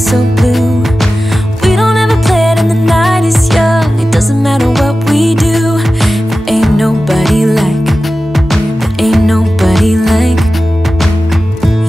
so blue. We don't ever play it and the night is young. It doesn't matter what we do. There ain't nobody like There ain't nobody like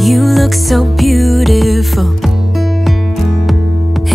You. Look so beautiful.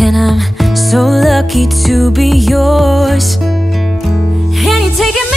And I'm so lucky to be yours. And you're taking me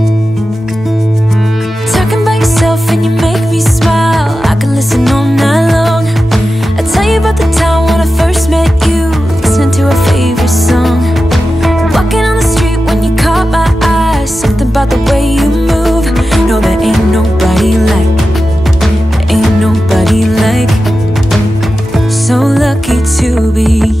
be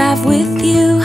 drive with you.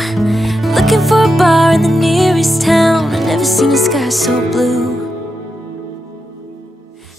Looking for a bar in the nearest town. I've never seen a sky so blue.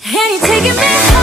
And you're taking me